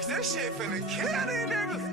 Chris, this shit finna kill these niggas.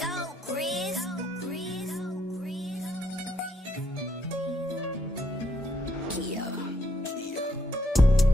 Go, Grizz.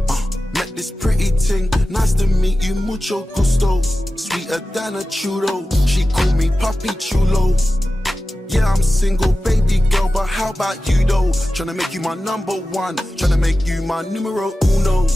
Uh, met this pretty thing, nice to meet you, mucho gusto. Sweeter than a churro, she call me Papi Chulo. Yeah, I'm single, baby girl, but how about you though? Tryna make you my number one, tryna make you my numero uno.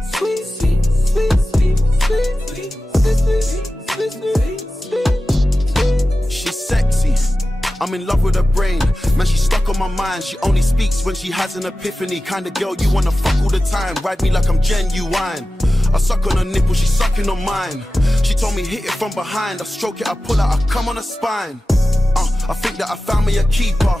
I'm in love with her brain. Man, she's stuck on my mind. She only speaks when she has an epiphany. Kind of girl you wanna fuck all the time. Ride me like I'm genuine. I suck on her nipple, she's sucking on mine. She told me hit it from behind. I stroke it, I pull out, I come on her spine. Uh, I think that I found me a keeper.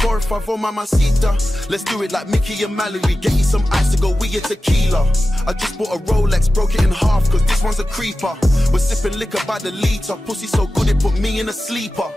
Four or five on mamacita. Let's do it like Mickey and Mallory. Get you some ice to go with your tequila. I just bought a Rolex, broke it in half, cause this one's a creeper. We're sipping liquor by the liter. Pussy so good it put me in a sleeper.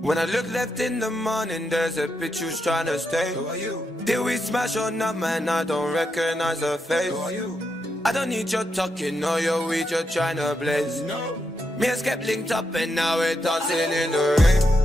When I look left in the morning, there's a bitch who's trying to stay. Who are you? Did we smash or not, man? I don't recognize her face. Who are you? I don't need your talking or your weed, you're trying to blaze. No. Me and Skep linked up and now we're dancing in the rain.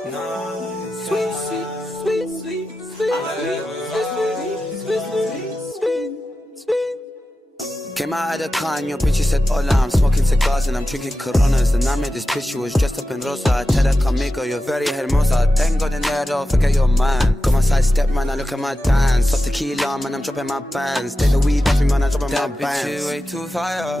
Came out of the car and your bitch said hola I'm smoking cigars and I'm drinking coronas And I met this bitch she was dressed up in rosa I tell her conmigo, you're very hermosa Thank God Tengo dinero, forget your man Got my side step man, I look at my dance Off tequila man, I'm dropping my bands Take the weed off me man, I'm dropping my That bitch way too fire.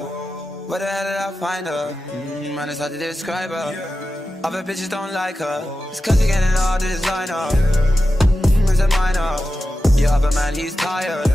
Where the hell did I find her? Mm, man, it's hard to describe her. Other bitches don't like her. It's cause you're getting all the designer. Mm, it's a minor. Your other man, he's tired.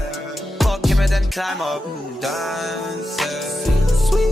Fuck him and then climb up. Mm, Dancing.